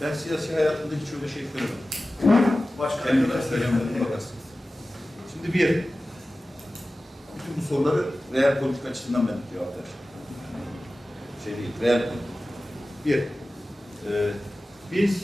Ben siyasi hayatımda hiç öyle şey söylemedim. Başkanım da söylemedim bakarsınız. Şimdi bir, bütün bu soruları real politik açısından ben cevap vereceğim. Şey değil, real politik. Bir, e, biz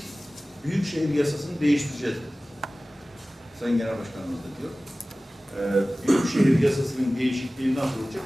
Büyükşehir Yasası'nı değiştireceğiz. Sayın Genel Başkanımız da diyor. E, Büyükşehir Yasası'nın değişikliği nasıl olacak?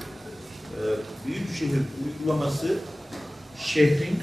E, Büyükşehir uygulaması şehrin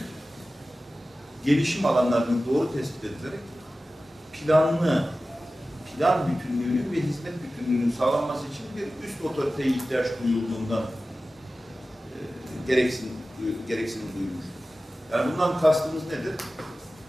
gelişim alanlarının doğru tespit edilerek planlı, plan bütünlüğünün ve hizmet bütünlüğünün sağlanması için bir üst otoriteye ihtiyaç duyulduğundan e, gereksin, duy- gereksinim duyulmuş. Yani bundan kastımız nedir?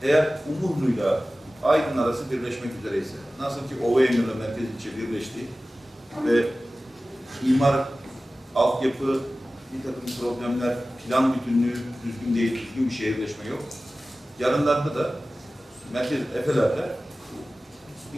Eğer Umurlu'yla Aydın arası birleşmek üzereyse, nasıl ki Ovayemir'le merkez ilçe birleşti ve imar, altyapı, bir takım problemler, plan bütünlüğü düzgün değil, düzgün bir şehirleşme yok. Yarınlarda da merkez Efeler'de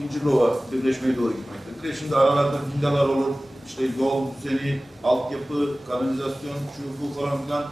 İncirlova birleşmeye doğru gitmektedir. Şimdi aralarda villalar olur, işte yol düzeni, altyapı, kanalizasyon, şu bu falan filan.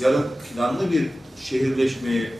Yarın planlı bir şehirleşmeyi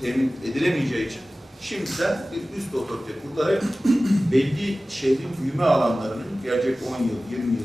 temin edilemeyeceği için şimdiden bir üst otorite kurularak belli şehrin büyüme alanlarının gelecek 10 yıl, 20 yıl,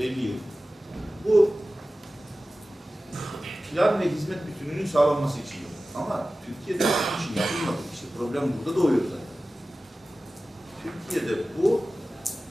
30 yıl, 50 yıl bu plan ve hizmet bütünlüğünün sağlanması için yok. Ama Türkiye'de bunun için yapılmadı. İşte problem burada doğuyor zaten. Türkiye'de bu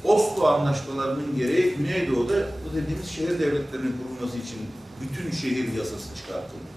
Oslo anlaşmalarının gereği Güneydoğu'da bu dediğimiz şehir devletlerinin kurulması için bütün şehir yasası çıkartıldı.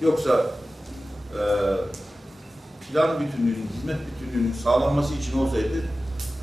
Yoksa e, plan bütünlüğünün, hizmet bütünlüğünün sağlanması için olsaydı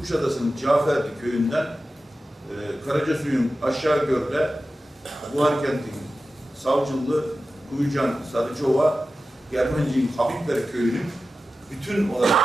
Kuşadası'nın Caferli köyünden e, Karacasuy'un aşağı görle Buharkent'in Savcılı, Kuyucan, Sarıcıova, Germenci'nin Habibler köyünün bütün olarak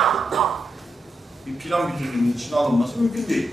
bir plan bütünlüğünün içine alınması mümkün değil.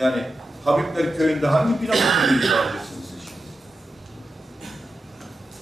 Yani Habibler köyünde hangi plan bütünlüğünü sağlayacaksınız siz?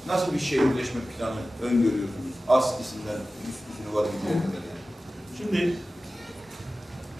Nasıl bir şehirleşme planı öngörüyorsunuz? Askisinden üstüsünü var gidiyor kadar yani. Şimdi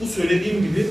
bu söylediğim gibi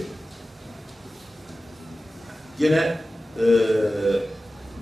gene eee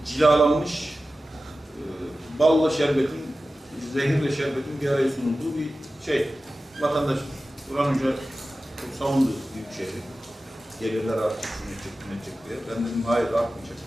cilalanmış balla şerbetin, zehirle şerbetin bir araya sunulduğu bir şey. Vatandaş Burhan Hoca çok savundu büyük şehri. Gelirler artacak, şunu bunu edecek diye. Ben dedim hayır artmayacak.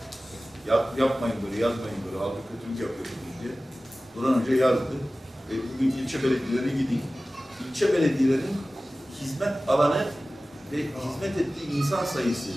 Yap, yapmayın böyle, yazmayın böyle, halkı kötülük yapıyorsunuz diye. Burhan Hoca yazdı. E, bugün ilçe belediyeleri gidin. İlçe belediyelerin hizmet alanı ve hizmet ettiği insan sayısı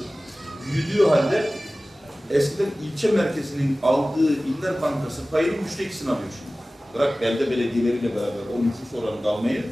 büyüdüğü halde eskiden ilçe merkezinin aldığı İller Bankası payının üçte ikisini alıyor şimdi. Bırak belde belediyeleriyle beraber o nüfus oranını almayı,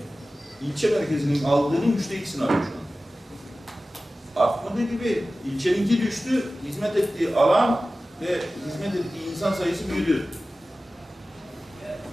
ilçe merkezinin aldığının üçte ikisini alıyor şu an. Artmadığı gibi ilçeninki düştü, hizmet ettiği alan ve hizmet ettiği insan sayısı büyüdü.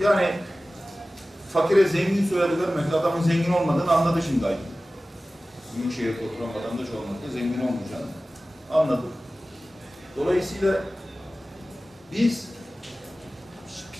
Yani fakire zengin soyadı vermek adamın zengin olmadığını anladı şimdi Aydın. Büyükşehir'de oturan vatandaş olmakta zengin olmayacağını anladık. Dolayısıyla biz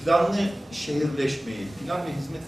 planlı şehirleşmeyi, plan ve hizmet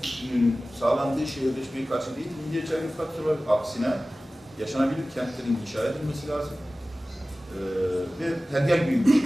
sağlandığı şehirleşmeyi karşı değil, milliyetçi ayrılıklar olarak aksine yaşanabilir kentlerin inşa edilmesi lazım. Ee, ve pergel büyümüş.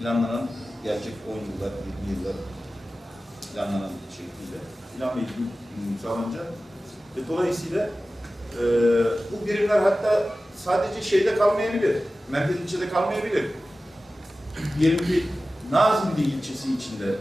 Planlanan gelecek 10 yıllar, 20 yıllar planlanan şekliyle plan ve hizmet sağlanacak. Ve dolayısıyla e, bu birimler hatta sadece şeyde kalmayabilir, merkez ilçede kalmayabilir. Diyelim ki Nazilli ilçesi içinde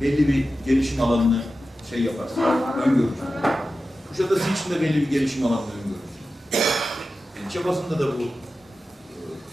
belli bir gelişim alanını şey yaparsın, öngörürsün. Kuşadası içinde belli bir gelişim alanını öngörürsün. İlçe bazında da bu e,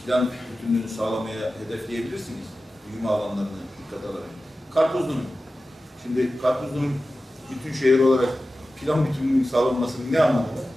plan bütünlüğünü sağlamaya hedefleyebilirsiniz. Büyüme alanlarını dikkat alarak. Karpuzlu'nun, şimdi Karpuzlu'nun bütün şehir olarak plan bütünlüğünün sağlanmasının ne anlamı var?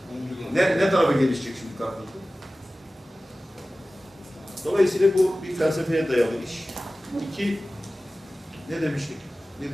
Ne, ne tarafa gelişecek şimdi Karpuzlu? Dolayısıyla bu bir felsefeye dayalı iş. İki, ne demiştik? Bir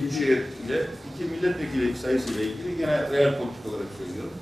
Büyükşehir ile iki milletvekili sayısıyla ilgili gene real politik olarak söylüyorum.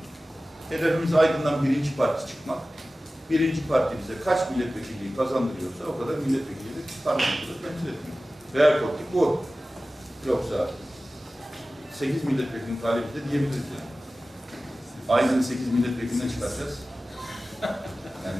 Hedefimiz Aydın'dan birinci parti çıkmak. Birinci parti bize kaç milletvekilliği kazandırıyorsa o kadar milletvekili parlamentoda temsil etmek. Real politik bu. Yoksa 8 milletvekilinin talibi de diyebiliriz yani. Aydın'ı 8 milletvekiline çıkaracağız. yani